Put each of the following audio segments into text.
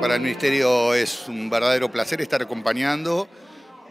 Para el Ministerio es un verdadero placer estar acompañando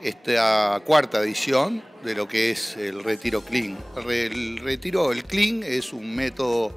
esta cuarta edición de lo que es el Retiro Clean. El Retiro, el Clean, es un método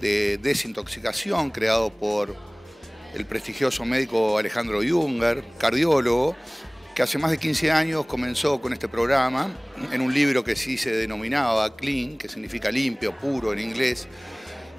de desintoxicación creado por el prestigioso médico Alejandro Junger, cardiólogo, que hace más de 15 años comenzó con este programa en un libro que sí se denominaba Clean, que significa limpio, puro en inglés,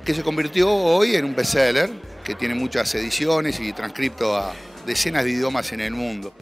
que se convirtió hoy en un bestseller que tiene muchas ediciones y transcripto a decenas de idiomas en el mundo.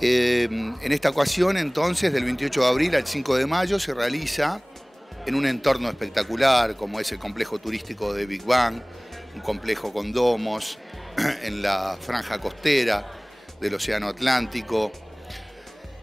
Eh, en esta ocasión, entonces, del 28 de abril al 5 de mayo, se realiza en un entorno espectacular, como es el complejo turístico de Big Bang, un complejo con domos en la franja costera del Océano Atlántico,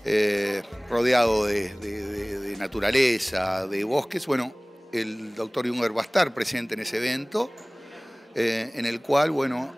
eh, rodeado de, naturaleza, de bosques. Bueno, el doctor Junger va a estar presente en ese evento, eh, en el cual, bueno,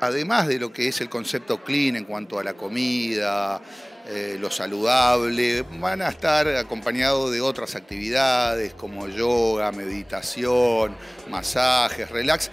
además de lo que es el concepto clean en cuanto a la comida, eh, lo saludable, van a estar acompañados de otras actividades como yoga, meditación, masajes, relax,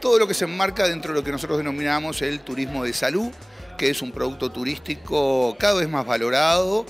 todo lo que se enmarca dentro de lo que nosotros denominamos el turismo de salud, que es un producto turístico cada vez más valorado,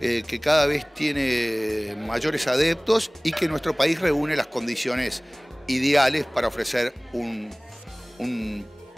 eh, que cada vez tiene mayores adeptos y que nuestro país reúne las condiciones ideales para ofrecer un,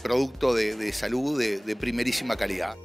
producto de, salud de primerísima calidad.